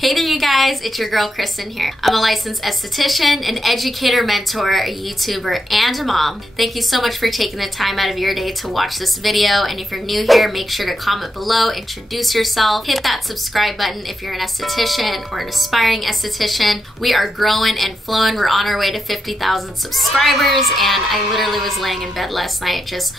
Hey there you guys, it's your girl Kristen here. I'm a licensed esthetician, an educator, mentor, a YouTuber, and a mom. Thank you so much for taking the time out of your day to watch this video. And if you're new here, make sure to comment below, introduce yourself, hit that subscribe button if you're an esthetician or an aspiring esthetician. We are growing and flowing. We're on our way to 50,000 subscribers and I literally was laying in bed last night just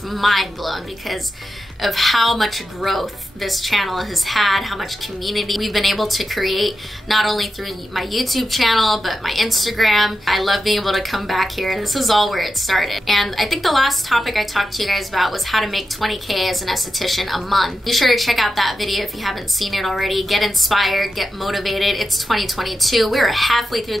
mind blown because of how much growth this channel has had, how much community we've been able to create, not only through my YouTube channel, but my Instagram. I love being able to come back here, and this is all where it started. And I think the last topic I talked to you guys about was how to make 20K as an esthetician a month. Be sure to check out that video if you haven't seen it already. Get inspired, get motivated. It's 2022. We're halfway through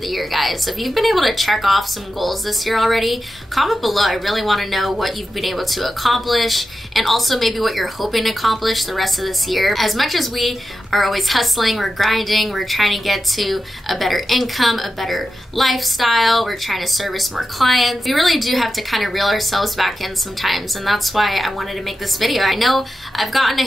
the year, guys. So if you've been able to check off some goals this year already, comment below. I really want to know what you've been able to accomplish and also maybe what you're hoping to accomplish the rest of this year. As much as we are always hustling, we're grinding, we're trying to get to a better income, a better lifestyle, we're trying to service more clients. We really do have to kind of reel ourselves back in sometimes and that's why I wanted to make this video. I know I've gotten a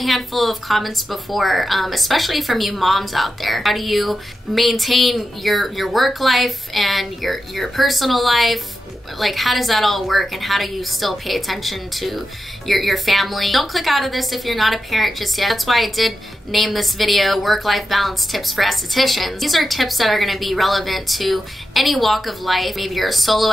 handful of comments before, um, especially from you moms out there. How do you maintain your, your work life and your, your personal life like how does that all work and how do you still pay attention to your, your family? Don't click out of this if you're not a parent just yet. That's why I did name this video work-life balance tips for estheticians. These are tips that are going to be relevant to any walk of life. Maybe you're a solo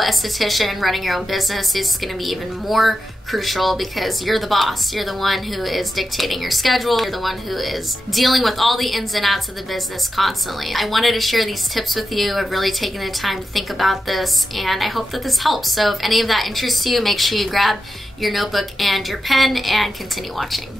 esthetician running your own business this is going to be even more crucial because you're the boss. You're the one who is dictating your schedule. You're the one who is dealing with all the ins and outs of the business constantly. I wanted to share these tips with you. I've really taken the time to think about this and I hope that this helps. So if any of that interests you, make sure you grab your notebook and your pen and continue watching.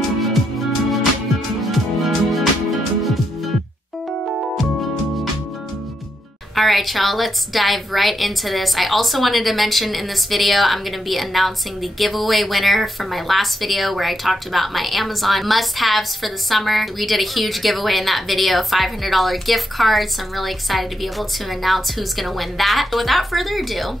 Right, y'all, let's dive right into this. I also wanted to mention in this video, I'm gonna be announcing the giveaway winner from my last video where I talked about my Amazon must-haves for the summer. We did a huge giveaway in that video, $500 gift card, so I'm really excited to be able to announce who's gonna win that. But without further ado,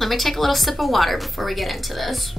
let me take a little sip of water before we get into this.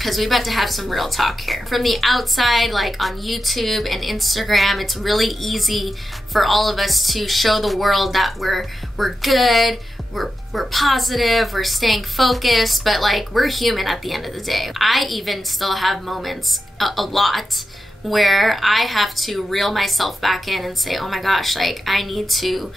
Because we're about to have some real talk here. From the outside, like on YouTube and Instagram, it's really easy for all of us to show the world that we're we're good, we're we're positive, we're staying focused, but like we're human at the end of the day. I even still have moments a, a lot where I have to reel myself back in and say, "Oh my gosh, like I need to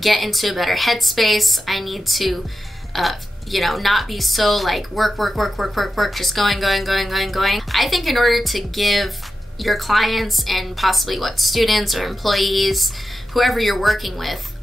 get into a better headspace. I need to uh, you know, not be so like work, work, work, work, work, work, just going, going, going, going, going. I think in order to give your clients and possibly what students or employees, whoever you're working with,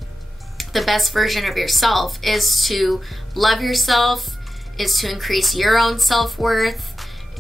the best version of yourself is to love yourself, is to increase your own self-worth,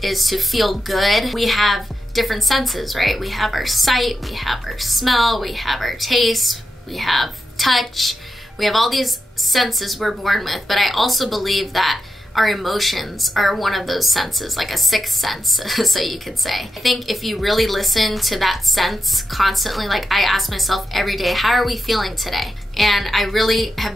is to feel good. We have different senses, right? We have our sight, we have our smell, we have our taste, we have touch, we have all these senses we're born with, but I also believe that our emotions are one of those senses, like a sixth sense, so you could say. I think if you really listen to that sense constantly, like I ask myself every day, how are we feeling today? And I really have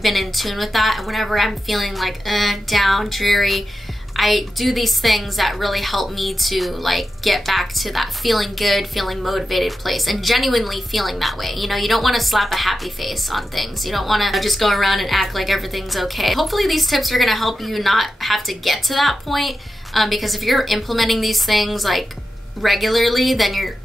been in tune with that. And whenever I'm feeling like uh, down, dreary, I do these things that really help me to like get back to that feeling good, feeling motivated place and genuinely feeling that way. You know, you don't want to slap a happy face on things. You don't want to just go around and act like everything's okay. Hopefully these tips are going to help you not have to get to that point um, because if you're implementing these things like regularly, then you're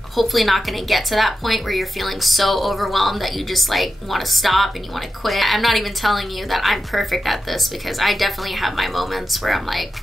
hopefully not going to get to that point where you're feeling so overwhelmed that you just like want to stop and you want to quit. I'm not even telling you that I'm perfect at this because I definitely have my moments where I'm like,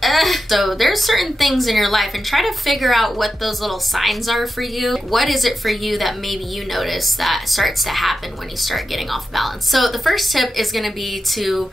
Eh, so there's certain things in your life and try to figure out what those little signs are for you. What is it for you that maybe you notice that starts to happen when you start getting off balance? So the first tip is gonna be to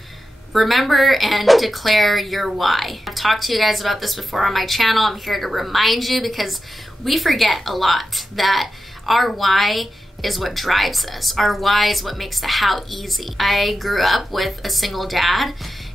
remember and declare your why. I've talked to you guys about this before on my channel. I'm here to remind you because we forget a lot that our why is what drives us. Our why is what makes the how easy. I grew up with a single dad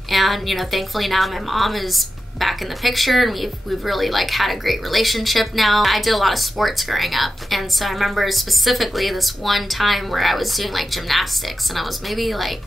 And, you know, thankfully now my mom is back in the picture and we've we've really like had a great relationship now. I did a lot of sports growing up and so I remember specifically this one time where I was doing like gymnastics and I was maybe like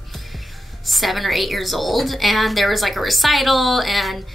7 or 8 years old and there was like a recital and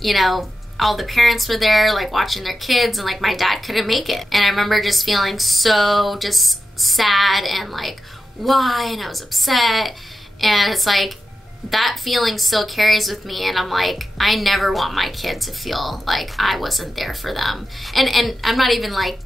you know all the parents were there like watching their kids and like my dad couldn't make it. And i remember just feeling so just sad and like why? And i was upset. And it's like that feeling still carries with me and i'm like i never want my kid to feel like i wasn't there for them. And and i'm not even like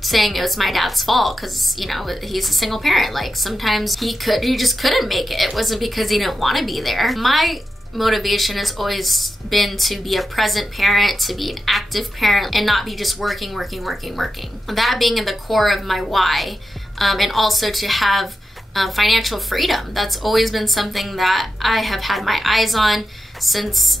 saying it was my dad's fault because you know he's a single parent. Like sometimes he could he just couldn't make it. It wasn't because he didn't want to be there. My motivation has always been to be a present parent, to be an active parent, and not be just working, working, working, working. That being in the core of my why, um, and also to have uh, financial freedom. That's always been something that I have had my eyes on since,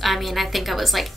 I mean, I think I was like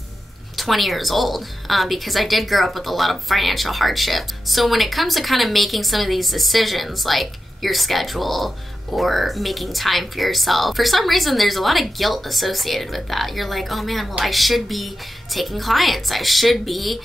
20 years old uh, because I did grow up with a lot of financial hardship. So when it comes to kind of making some of these decisions, like your schedule or making time for yourself. For some reason, there's a lot of guilt associated with that. You're like, oh man, well, I should be taking clients. I should be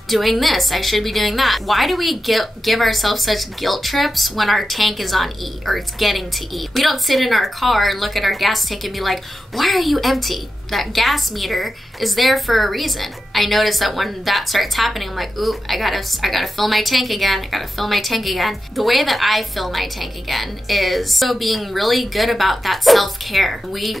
doing this. I should be doing that. Why do we give, ourselves such guilt trips when our tank is on E or it's getting to E? We don't sit in our car and look at our gas tank and be like, why are you empty? That gas meter is there for a reason. I notice that when that starts happening, I'm like, ooh, I gotta, I gotta fill my tank again. I gotta fill my tank again. The way that I fill my tank again is so being really good about that self-care. We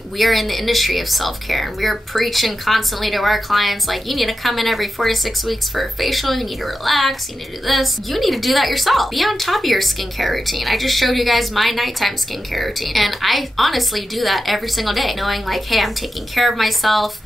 we are in the industry of self-care, and we're preaching constantly to our clients like, you need to come in every four to six weeks for a facial. You need to relax. You need to do this. You need to do that yourself. Be on top of your skincare routine. I just showed you guys my nighttime skincare routine, and I honestly do that every single day, knowing like, hey, I'm taking care of myself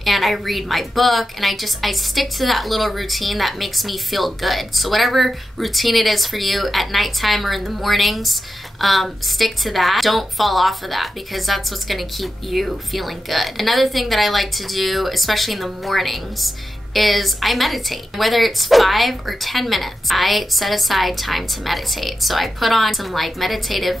and I read my book and I just I stick to that little routine that makes me feel good. So whatever routine it is for you at nighttime or in the mornings, um, stick to that. Don't fall off of that because that's what's going to keep you feeling good. Another thing that I like to do, especially in the mornings, is I meditate. Whether it's five or 10 minutes, I set aside time to meditate. So I put on some like meditative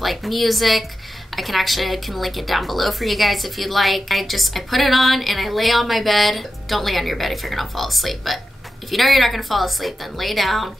like music, I can actually, I can link it down below for you guys if you'd like. I just, I put it on and I lay on my bed. Don't lay on your bed if you're gonna fall asleep, but if you know you're not gonna fall asleep, then lay down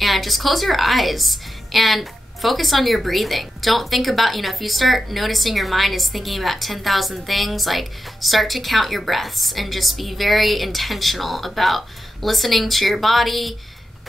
and just close your eyes and focus on your breathing. Don't think about, you know, if you start noticing your mind is thinking about 10,000 things, like start to count your breaths and just be very intentional about listening to your body,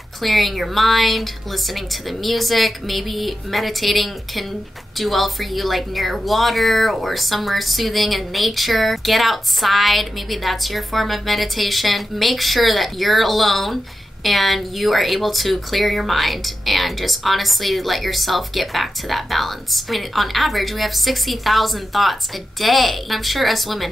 clearing your mind, listening to the music, maybe meditating can do well for you like near water or somewhere soothing in nature. Get outside, maybe that's your form of meditation. Make sure that you're alone and you are able to clear your mind and just honestly let yourself get back to that balance. I mean, on average, we have 60,000 thoughts a day. And I'm sure us women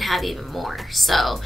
have even more. So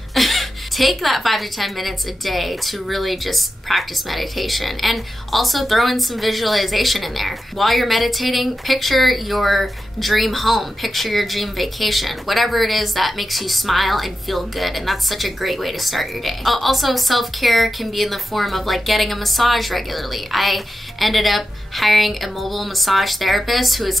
take that five to 10 minutes a day to really just practice meditation and also throw in some visualization in there. While you're meditating, picture your dream home, picture your dream vacation, whatever it is that makes you smile and feel good. And that's such a great way to start your day. Uh, also, self care can be in the form of like getting a massage regularly. I ended up hiring a mobile massage therapist who has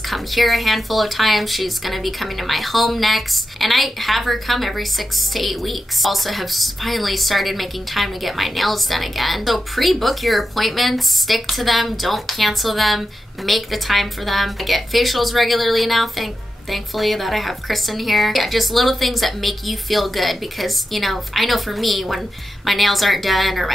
come here a handful of times. She's to be coming to my home next. And I have her come every six to eight weeks. Also, have finally started making time to get my nails done again. So pre-book your appointments, stick to them, don't cancel them, make the time for them. I get facials regularly now, thank thankfully that I have Kristen here. Yeah, just little things that make you feel good because, you know, I know for me when my nails aren't done or my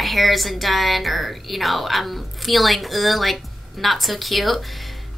hair isn't done or, you know, I'm feeling ugh, like not so cute,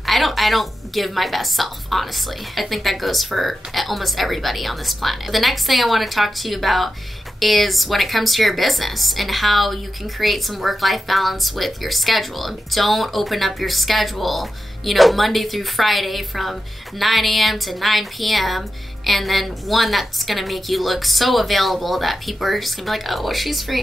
I don't I don't give my best self, honestly. I think that goes for eh, almost everybody on this planet. The next thing I want to talk to you about is when it comes to your business and how you can create some work-life balance with your schedule. Don't open up your schedule, you know, Monday through Friday from 9 a.m. to 9 p.m. and then one that's gonna make you look so available that people are just gonna be like, oh, well, she's free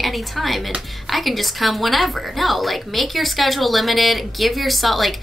anytime and I can just come whenever. No, like make your schedule limited, give yourself like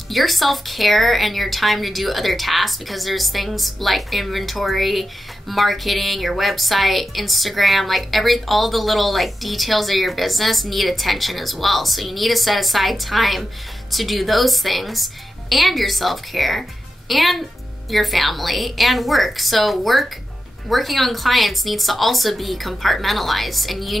your self-care and your time to do other tasks because there's things like inventory, marketing, your website, Instagram, like every all the little like details of your business need attention as well. So you need to set aside time to do those things and your self-care and your family and work. So work working on clients needs to also be compartmentalized and you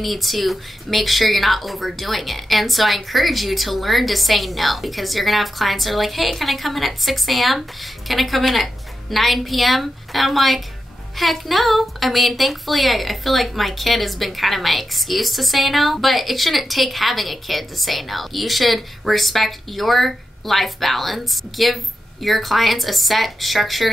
need to make sure you're not overdoing it. And so I encourage you to learn to say no because you're gonna have clients that are like, hey, can I come in at 6 a.m.? Can I come in at 9 p.m.? And I'm like, Heck no. I mean, thankfully, I, I, feel like my kid has been kind of my excuse to say no, but it shouldn't take having a kid to say no. You should respect your life balance, give your clients a set structured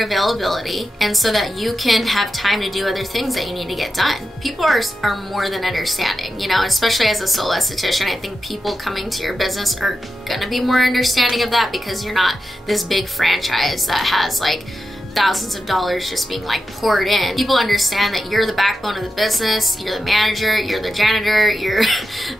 availability and so that you can have time to do other things that you need to get done. People are, are more than understanding, you know, especially as a sole esthetician. I think people coming to your business are gonna be more understanding of that because you're not this big franchise that has like thousands of dollars just being like poured in. People understand that you're the backbone of the business, you're the manager, you're the janitor, you're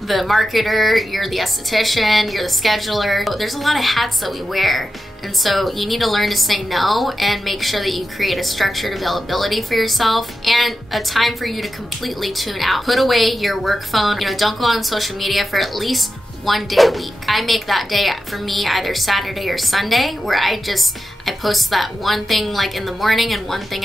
the marketer, you're the esthetician, you're the scheduler. There's a lot of hats that we wear. And so you need to learn to say no and make sure that you create a structured availability for yourself and a time for you to completely tune out. Put away your work phone. You know, don't go on social media for at least one day a week. I make that day for me either Saturday or Sunday where I just I post that one thing like in the morning and one thing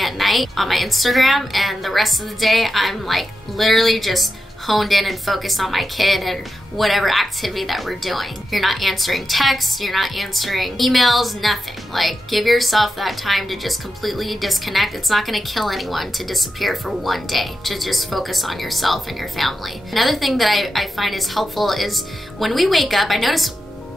at night on my Instagram and the rest of the day I'm like literally just honed in and focused on my kid and whatever activity that we're doing. You're not answering texts, you're not answering emails, nothing. Like give yourself that time to just completely disconnect. It's not gonna kill anyone to disappear for one day, to just focus on yourself and your family. Another thing that I, I find is helpful is when we wake up, I notice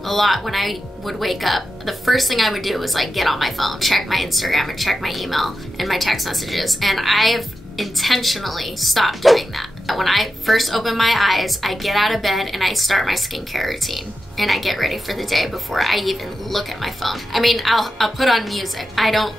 a lot when I would wake up, the first thing I would do was like get on my phone, check my Instagram and check my email and my text messages. And I have intentionally stopped doing that. When I first open my eyes, I get out of bed and I start my skincare routine and I get ready for the day before I even look at my phone. I mean, I'll, I'll put on music. I don't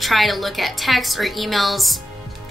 try to look at texts or emails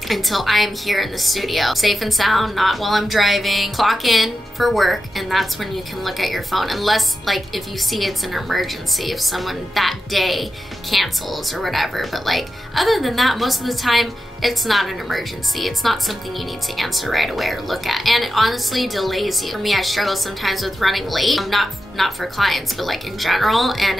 until I am here in the studio. Safe and sound, not while I'm driving. Clock in for work and that's when you can look at your phone unless like if you see it's an emergency, if someone that day cancels or whatever. But like other than that, most of the time it's not an emergency. It's not something you need to answer right away or look at. And it honestly delays you. For me, I struggle sometimes with running late. I'm not not for clients, but like in general. And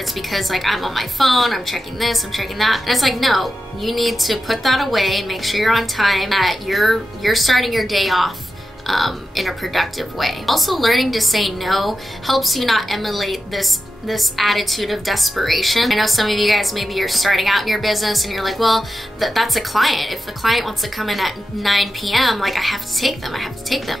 it's because like I'm on my phone, I'm checking this, I'm checking that. And it's like, no, you need to put that away and make sure you're on time, that you're you're starting your day off um, in a productive way. Also learning to say no helps you not emulate this this attitude of desperation. I know some of you guys maybe you're starting out in your business and you're like, well, th that's a client. If the client wants to come in at 9 p.m., like I have to take them, I have to take them.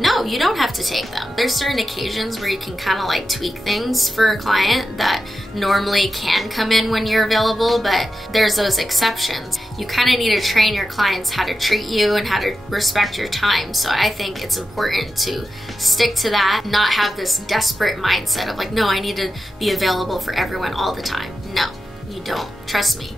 No, you don't have to take them. There's certain occasions where you can kind of like tweak things for a client that normally can come in when you're available, but there's those exceptions. You kind of need to train your clients how to treat you and how to respect your time. So I think it's important to stick to that, not have this desperate mindset of like, no, I need to be available for everyone all the time. No, you don't. Trust me.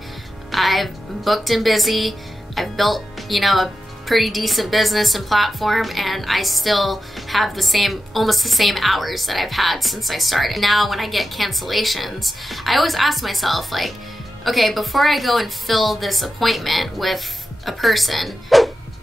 I've booked and busy. I've built, you know, a pretty decent business and platform and I still have the same, almost the same hours that I've had since I started. Now when I get cancellations, I always ask myself like, okay, before I go and fill this appointment with a person,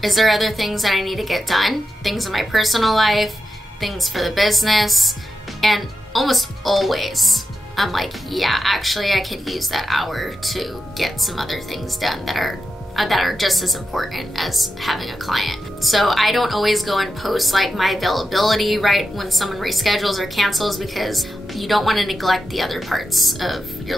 is there other things that I need to get done? Things in my personal life, things for the business, and almost always I'm like, yeah, actually I could use that hour to get some other things done that are uh, that are just as important as having a client. So I don't always go and post like my availability right when someone reschedules or cancels because you don't want to neglect the other parts of your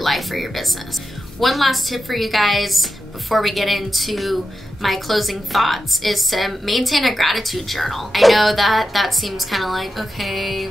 life or your business. One last tip for you guys before we get into my closing thoughts is to maintain a gratitude journal. I know that that seems kind of like, okay,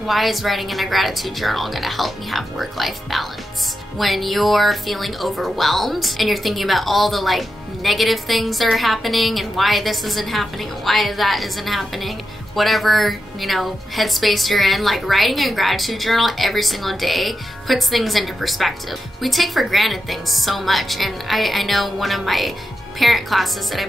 why is writing in a gratitude journal to help me have work-life balance? When you're feeling overwhelmed and you're thinking about all the like negative things that are happening and why this isn't happening and why that isn't happening, whatever, you know, headspace you're in, like writing a gratitude journal every single day puts things into perspective. We take for granted things so much and I, I know one of my parent classes that I've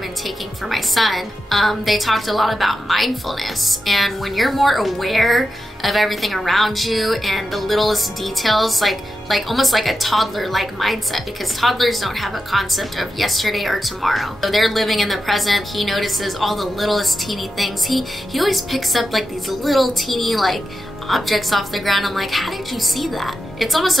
been taking for my son, um, they talked a lot about mindfulness. And when you're more aware of everything around you and the littlest details, like like almost like a toddler-like mindset, because toddlers don't have a concept of yesterday or tomorrow. So they're living in the present. He notices all the littlest teeny things. He he always picks up like these little teeny like objects off the ground. I'm like, how did you see that? It's almost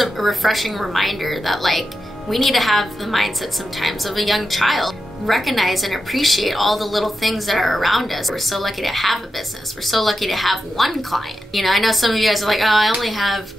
a refreshing reminder that like we need to have the mindset sometimes of a young child. Recognize and appreciate all the little things that are around us. We're so lucky to have a business. We're so lucky to have one client. You know, I know some of you guys are like, oh, I only have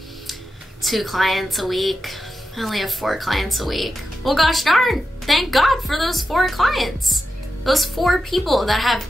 two clients a week. I only have four clients a week. Well, gosh darn, thank God for those four clients. Those four people that have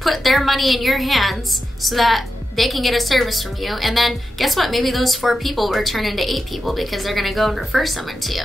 put their money in your hands so that they can get a service from you. And then guess what? Maybe those four people will turn into eight people because they're going to go and refer someone to you.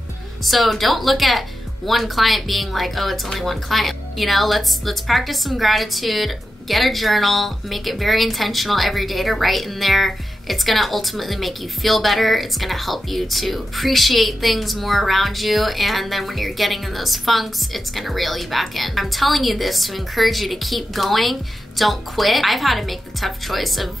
So don't look at one client being like, oh, it's only one client. You know, let's let's practice some gratitude, get a journal, make it very intentional every day to write in there. It's gonna ultimately make you feel better. It's gonna help you to appreciate things more around you. And then when you're getting in those funks, it's gonna reel you back in. I'm telling you this to encourage you to keep going. Don't quit. I've had to make the tough choice of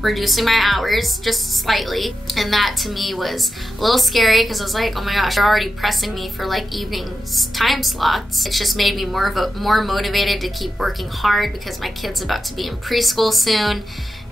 reducing my hours just slightly. And that to me was a little scary because I was like, oh my gosh, they're already pressing me for like evening time slots. It's just made me more more motivated to keep working hard because my kid's about to be in preschool soon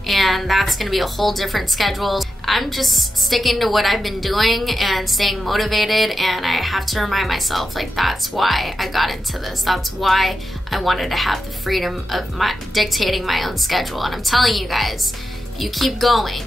and that's to be a whole different schedule. I'm just sticking to what I've been doing and staying motivated and I have to remind myself like that's why I got into this. That's why I wanted to have the freedom of my dictating my own schedule and I'm telling you guys you keep going,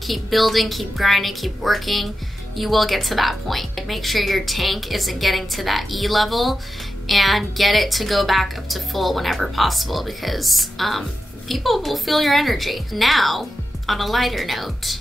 keep building, keep grinding, keep working, you will get to that point. Make sure your tank isn't getting to that E level and get it to go back up to full whenever possible because um, people will feel your energy. Now, on a lighter note,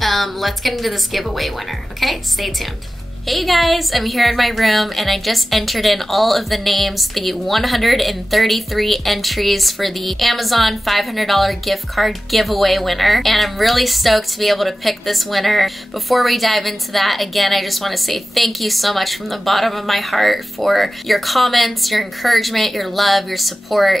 um, let's get into this giveaway winner, okay? Stay tuned. Hey guys, I'm here in my room and I just entered in all of the names, the 133 entries for the Amazon $500 gift card giveaway winner. And I'm really stoked to be able to pick this winner. Before we dive into that, again, I just want to say thank you so much from the bottom of my heart for your comments, your encouragement, your love, your support.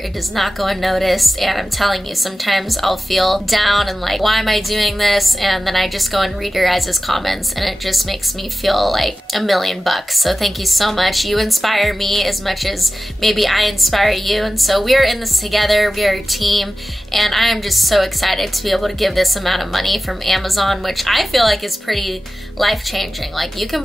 It does not go unnoticed. And I'm telling you, sometimes I'll feel down and like, why am I doing this? And then I just go and read your guys' comments and it just makes me feel like like a million bucks. So thank you so much. You inspire me as much as maybe I inspire you. And so we're in this together. We are a team. And I am just so excited to be able to give this amount of money from Amazon, which I feel like is pretty life changing. Like you can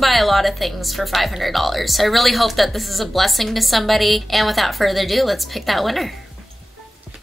buy a lot of things for $500. So I really hope that this is a blessing to somebody. And without further ado, let's pick that winner.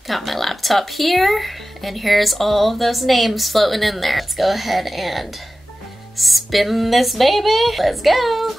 Got my laptop here. And here's all those names floating in there. Let's go ahead and spin this baby. Let's go.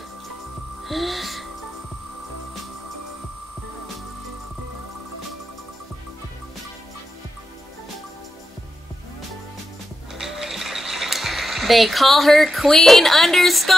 They call her Queen underscore.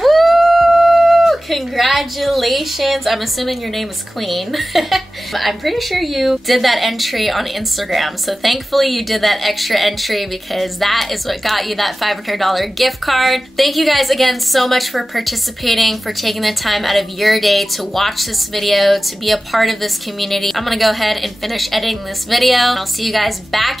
Woo! Congratulations. I'm assuming your name is Queen. I'm pretty sure you did that entry on Instagram. So thankfully you did that extra entry because that is what got you that $500 gift card. Thank you guys again so much for participating, for taking the time out of your day to watch this video, to be a part of this community. I'm gonna go ahead and finish editing this video. I'll see you guys back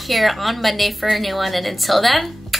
here on Monday for a new one. And until then,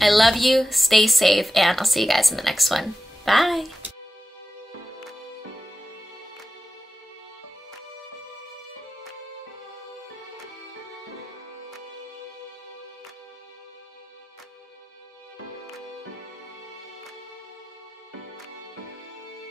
I love you, stay safe, and I'll see you guys in the next one. Bye.